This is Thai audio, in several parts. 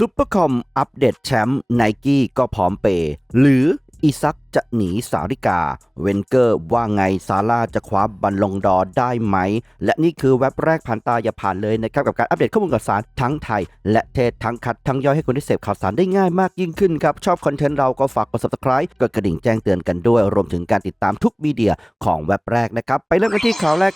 ซุปเปอร์คอมอัปเดตแชมป์ไนกี้ก็พร้อมเปย์หรืออีซักจะหนีสาริกา เวนเกอร์ว่าไงซาร่าจะคว้าบัลลงดอร์ได้ไหม และนี่คือเว็บแรกผ่านตาอย่าผ่านเลยนะครับ กับการอัปเดตข้อมูลข่าวสารทั้งไทย และเทศทั้งคัดทั้งย่อยให้คุณได้เสพข่าวสารได้ง่ายมากยิ่งขึ้นครับ ชอบคอนเทนต์เราก็ฝากกด subscribe กดกระดิ่งแจ้งเตือนกันด้วย รวมถึงการติดตามทุกมีเดียของเว็บแรกนะครับไปเริ่มกันที่ข่าวแรก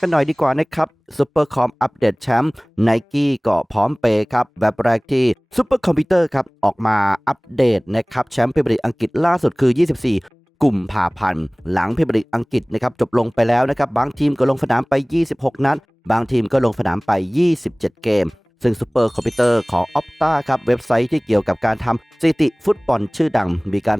กันหน่อยดีกว่านะครับซูเปอร์คอมอัปเดตแชมป์ไนกี้ก็พร้อมเปย์ครับเว็บแรกที่ซูเปอร์คอมพิวเตอร์ครับ ออกมาอัปเดตนะครับแชมป์พรีเมียร์ลีกอังกฤษล่าสุดคือ 24 กลุ่มผ่าพันธ์หลังพรีเมียร์ลีกอังกฤษนะครับจบลงไปแล้วนะครับบางทีมก็ลงสนามไป 26 นัดบางทีมก็ลงสนามไป 27 เกม ซึ่งซูเปอร์คอมพิวเตอร์ของ Opta ครับเว็บไซต์ที่เกี่ยวกับการทำสถิติฟุตบอลชื่อดัง มีการ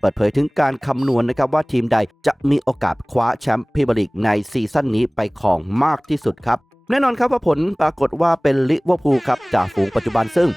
เปิดเผยถึงการคำนวณนะครับว่าทีมใดจะมีโอกาสคว้าแชมป์พรีเมียร์ลีกในซีซั่นนี้ไปของมากที่สุดครับแน่นอนครับว่าผลปรากฏว่าเป็นลิเวอร์พูลครับจากฝูงปัจจุบันซึ่ง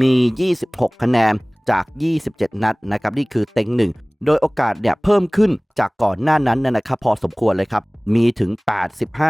มี 26 คะแนน จาก 27 นัดนะครับนี่คือเต็งหนึ่งโดยโอกาสเนี่ยเพิ่มขึ้นจากก่อนหน้านั้นนะนะครับพอสมควรเลยครับ มีถึง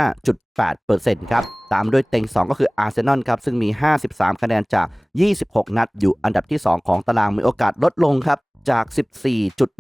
85.8%ครับ ตามด้วยเต็ง 2 ก็คืออาร์เซนอลครับ ซึ่งมี 53 คะแนนจาก 26 นัด อยู่อันดับที่ 2 ของตารางมีโอกาสลดลงครับ จาก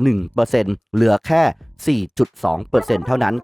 14.1%เหลือแค่ 4.2%เท่านั้น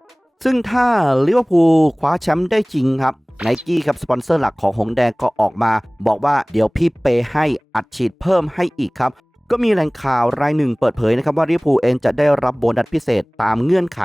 ซึ่งถ้าลิเวอร์พูลคว้าแชมป์ได้จริงครับ ไนกี้ครับสปอนเซอร์หลักของหงแดงก็ออกมา บอกว่าเดี๋ยวพี่เปย์ให้อัดฉีดเพิ่มให้อีกครับก็มีแหล่งข่าวรายหนึ่งเปิดเผยนะครับว่าลิเวอร์พูลเองจะได้รับโบนัสพิเศษตามเงื่อนไข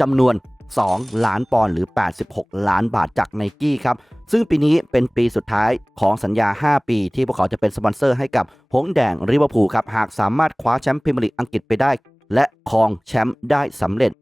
จำนวน 2 ล้านปอนด์หรือ 86 ล้านบาทจากไนกี้ครับ ซึ่งปีนี้เป็นปีสุดท้ายของสัญญา 5 ปีที่พวกเขาจะเป็นสปอนเซอร์ให้กับหงแดงลิเวอร์พูลครับ หากสามารถคว้าแชมป์พรีเมียร์ลีกอังกฤษไปได้ และครองแชมป์ได้สำเร็จ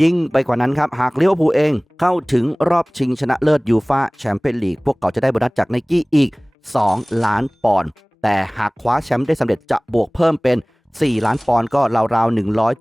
ยิ่งไปกว่านั้นครับ หากเลี้ยวพูเองเข้าถึงรอบชิงชนะเลิศยูฟาแชมเปี้ยนลีกพวกเขาจะได้โบนัสจากไนกี้อีก 2 ล้านปอนด์แต่หากคว้าแชมป์ได้สำเร็จจะบวกเพิ่มเป็น 4 ล้านปอนด์ก็ราวๆ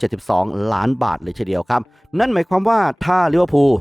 172 ล้านบาทเลยทีเดียวครับ นั่นหมายความว่าถ้าลิเวอร์พูล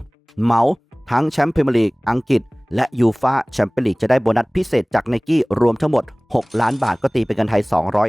เหมาทั้งแชมป์พรีเมียร์ลีกอังกฤษ และยูฟาแชมเปี้ยนลีกจะได้โบนัสพิเศษจากไนกี้รวมทั้งหมด 6 ล้านบาทก็ตีเป็นเงินไทย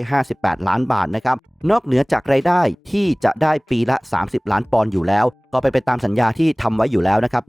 258 ล้านบาทนะครับ นอกเหนือจากรายได้ที่จะได้ปีละ 30 ล้านปอนด์อยู่แล้ว ก็ไปไปตามสัญญาที่ทำไว้อยู่แล้วนะครับ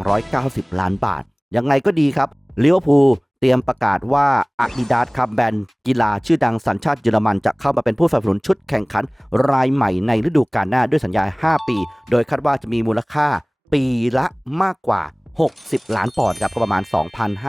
1,290 ล้านบาท ยังไงก็ดีครับลิเวอร์พูลเตรียมประกาศว่า Adidas ครับแบรนด์กีฬาชื่อดังสัญชาติเยอรมันจะเข้ามาเป็นผู้สนับสนุนชุดแข่งขันรายใหม่ในฤดูกาลหน้าด้วยสัญญา 5 ปี โดยคาดว่าจะมีมูลค่าปีละมากกว่า 60 ล้านปอนด์ครับก็ประมาณ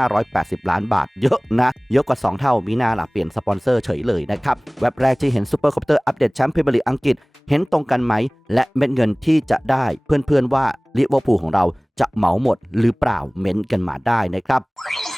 2,580 ล้านบาท เยอะนะ เยอะกว่า 2 เท่ามีนาล่ะเปลี่ยนสปอนเซอร์เฉยเลยนะครับ เว็บแรกที่เห็นซูเปอร์คอมพิวเตอร์อัปเดตแชมป์พรีเมียร์ลีกอังกฤษ เห็นตรงกันไหม และเม็ดเงินที่จะได้เพื่อนๆว่าลิเวอร์พูลของเราจะเหมาหมดหรือเปล่าเม้นกันมาได้นะครับ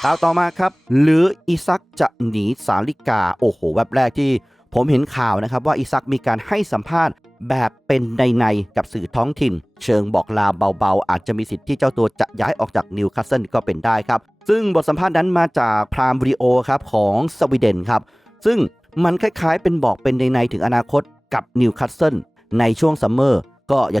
ข่าวต่อมาครับ หรืออีซักจะหนีสาลิกา โอ้โหเว็บแรกที่ผมเห็นข่าวนะครับว่าอีซักมีการให้สัมภาษณ์ แบบเป็นในในๆกับสื่อท้องถิ่น เชิงบอกลาเบาๆ อาจจะมีสิทธิ์ที่เจ้าตัวจะย้ายออกจากนิวคาสเซิลก็เป็นได้ครับ ซึ่งบทสัมภาษณ์นั้นมาจากพรามวิโอครับของสวีเดนครับ ซึ่งมันคล้ายๆ เป็นบอกเป็นในในๆถึงอนาคตกับนิวคาสเซิลในช่วงซัมเมอร์ก็อย่า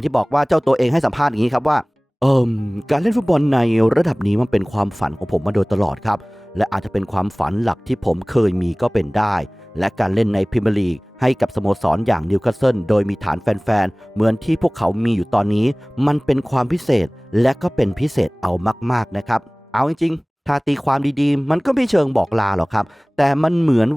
งที่บอกว่าเจ้าตัวเองให้สัมภาษณ์อย่างนี้ครับว่าเอิมการเล่นฟุตบอลในระดับนี้มันเป็นความฝันของผมมาโดยตลอดครับ และอาจจะเป็นความฝันหลักที่ผมเคยมีก็เป็นได้ และการเล่นในพรีเมียร์ลีกให้กับสโมสรอย่างนิวคาสเซิลโดยมีฐานแฟนๆ เหมือนที่พวกเขามีอยู่ตอนนี้ มันเป็นความพิเศษและก็เป็นพิเศษเอามากๆนะครับ เอาจริงๆ ถ้าตีความดีๆ มันก็ไม่เชิงบอกลาหรอกครับ แต่มันเหมือน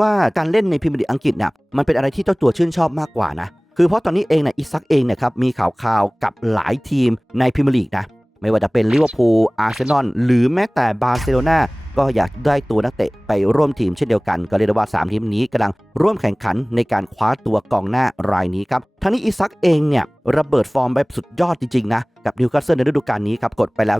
ว่าการเล่นในพรีเมียร์ลีกอังกฤษเนี่ยมันเป็นอะไรที่เจ้าตัวชื่นชอบมากกว่านะคือเพราะตอนนี้เองเนี่ยอิซักเองเนี่ยครับมีข่าวข่าวๆกับหลายทีมในพรีเมียร์ลีกนะไม่ว่าจะเป็นลิเวอร์พูลอาร์เซนอลหรือแม้แต่บาร์เซโลนา ก็อยากได้ตัวนักเตะไปร่วมทีมเช่นเดียวกัน ก็เรียกได้ว่า 3 ทีมนี้กำลังร่วมแข่งขันในการคว้าตัวกองหน้ารายนี้ครับทั้งนี้อิซักเองเนี่ยระเบิดฟอร์มแบบสุดยอดจริงๆนะกับนิวคาสเซิลในฤดูกาลนี้ครับกดไปแล้ว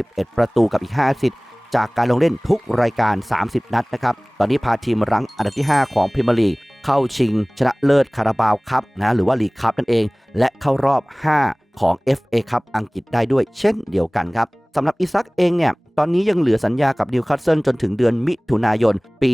21 ประตูกับอีก5สิทธิ์จากการลงเล่นทุกรายการ 30 นัดนะครับตอนนี้พาทีมรั้งอันดับที่ 5 ของพรีเมียร์ลีกเข้าชิง ชนะเลิศคาราบาวคัพนะหรือว่าลีกคัพนั่นเอง และเข้ารอบ 5 ของ FA คัพอังกฤษได้ด้วยเช่นเดียวกันครับสำหรับอิซักเองเนี่ย ตอนนี้ยังเหลือสัญญากับนิวคาสเซิลจนถึงเดือนมิถุนายนปี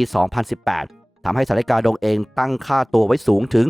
2018 ทำให้สาริกาดงเองตั้งค่าตัวไว้สูงถึง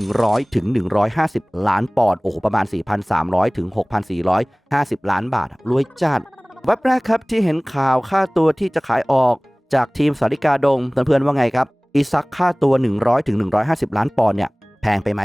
100 ถึง 150 ล้านปอนด์ โอ้โห ประมาณ 4,300 ถึง 6,450 ล้านบาทรวยจัดเว็บแรกครับที่เห็นข่าวค่าตัวที่จะขายออกจากทีมสาริกาดงเพื่อนๆว่าไงครับอิซักค่าตัว 100 ถึง 150 ล้านปอนด์เนี่ย แพงไปไหม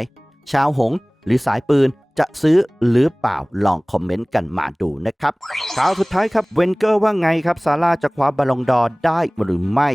ชาวหงหรือสายปืน จะซื้อหรือเปล่าลองคอมเมนต์กันมาดูนะครับข่าวสุดท้ายครับเวนเกอร์ว่าไงครับซาร่าจะคว้าบอลลงดอร์ได้หรือไม่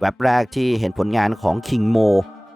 แว็บแรกที่เห็นผลงานของคิงโม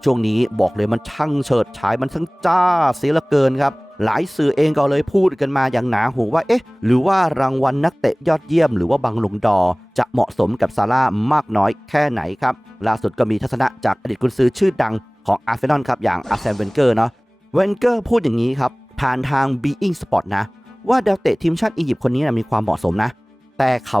ช่วงนี้บอกเลยมันช่างเฉิดฉายมันทั้งจ้าเสียเหลือเกินครับ หลายสื่อเองก็เลยพูดกันมาอย่างหนาหูว่าเอ๊ะ หรือว่ารางวัลนักเตะยอดเยี่ยม หรือว่าบังลงดอ จะเหมาะสมกับซาร่ามากน้อยแค่ไหนครับ ล่าสุดก็มีทัศนะจากอดีตกุนซือชื่อดังของอาร์เซนอลครับอย่างอาร์เซนเวนเกอร์เนาะเวนเกอร์พูดอย่างนี้ครับ ผ่านทาง Being Sport นะ ว่าดาวเตะทีมชาติอียิปต์คนนี้นะมีความเหมาะสมนะ แต่เขา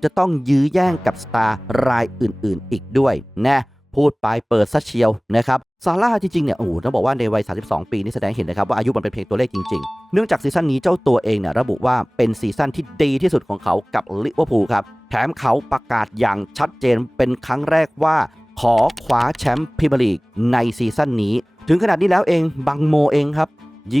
จะต้องยื้อแย่งกับสตาร์รายอื่นๆ อีกด้วยแนะพูดไปเปิดซะเชียวนะครับซาร่าจริงๆเนี่ยโอ้โหต้องบอกว่าในวัย 32 ปีนี่แสดงเห็นนะครับว่าอายุมันเป็นเพียงตัวเลขจริงๆ เนื่องจากซีซั่นนี้เจ้าตัวเองเนี่ยระบุว่าเป็นซีซั่นที่ดีที่สุดของเขากับลิเวอร์พูลครับ แถมเขาประกาศอย่างชัดเจนเป็นครั้งแรกว่า ขอคว้าแชมป์พรีเมียร์ลีกในซีซั่นนี้ ถึงขนาดนี้แล้วเองบังโมเองครับ ยิ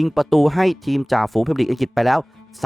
งประตูให้ทีมจ่าฝูงพรีเมียร์ลีกอังกฤษไปแล้ว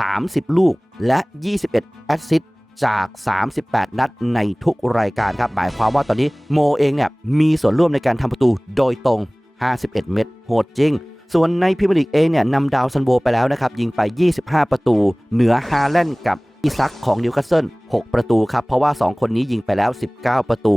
30 ลูกและ 21 แอสซิสต์จาก 38 นัดในทุกรายการครับ หมายความว่าตอนนี้โมเองเนี่ยมีส่วนร่วมในการทำประตูโดยตรง 51 เม็ดโหดจริง ส่วนในพรีเมียร์ลีกเองเนี่ยนำดาวซันโบไปแล้วนะครับ ยิงไป 25 ประตู เหนือฮาแลนด์กับอิซักของนิวคาสเซิล 6 ประตูครับ เพราะว่า 2 คนนี้ยิงไปแล้ว 19 ประตู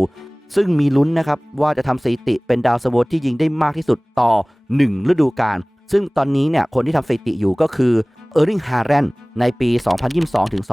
ซึ่งมีลุ้นนะครับว่าจะทำสถิติเป็นดาวซันโบที่ยิงได้มากที่สุดต่อ 1 ฤดูกาล ซึ่งตอนนี้เนี่ยคนที่ทำสถิติอยู่ก็คือเออร์ลิงฮาแรนในปี 2022 ถึง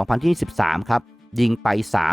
2023 ครับ ยิงไป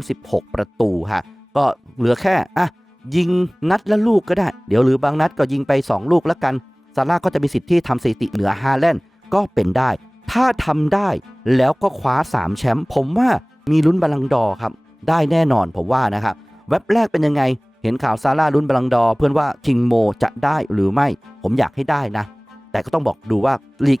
36 ประตูฮะก็เหลือแค่อะยิงนัดละลูกก็ได้ เดี๋ยวหรือบางนัดก็ยิงไป 2 ลูกแล้วกันซาร่าก็จะมีสิทธิ์ที่ทำสถิติเหนือฮาแลนด์ก็เป็นได้ ถ้าทำได้แล้วก็คว้า 3 แชมป์ผมว่ามีลุ้นบอลลังดอร์ครับ ได้แน่นอนผมว่านะครับเว็บแรกเป็นยังไง เห็นข่าวซาร่าลุ้นบอลลังดอร์เพื่อนว่าคิงโมจะได้หรือไม่ ผมอยากให้ได้นะ แต่ก็ต้องบอกดูว่าลีก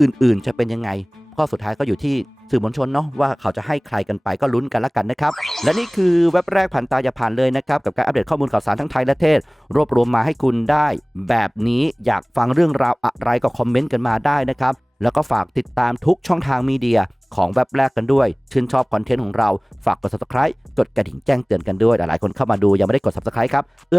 อื่น ๆ จะเป็นยังไง ข้อสุดท้ายก็อยู่ที่สื่อมวลชนเนาะว่าเขาจะให้ใครกันไปก็ลุ้นกันละกันนะครับ และนี่คือเว็บแรกผ่านตาอย่าผ่านเลยนะครับ กับการอัปเดตข้อมูลข่าวสารทั้งไทยและเทศ รวบรวมมาให้คุณได้ แบบนี้อยากฟังเรื่องราวอะไรก็คอมเมนต์กันมาได้นะครับ แล้วก็ฝากติดตามทุกช่องทางมีเดีย ของเว็บแรกกันด้วย ชื่นชอบคอนเทนต์ของเราฝากกด subscribe กดกระดิ่งแจ้งเตือนกันด้วย หลายๆคนเข้ามาดูยังไม่ได้กด subscribe ครับ เอื้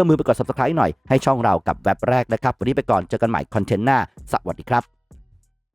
อมมือไปกด subscribe หน่อยให้ช่องเรากับเว็บแรกนะครับ วันนี้ไปก่อนเจอกันใหม่คอนเทนต์หน้า สวัสดีครับ